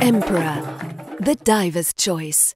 Emperor, the diver's choice.